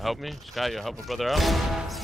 help me? Sky, you help a brother out?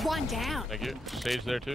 One down. Thank you. Sage there too.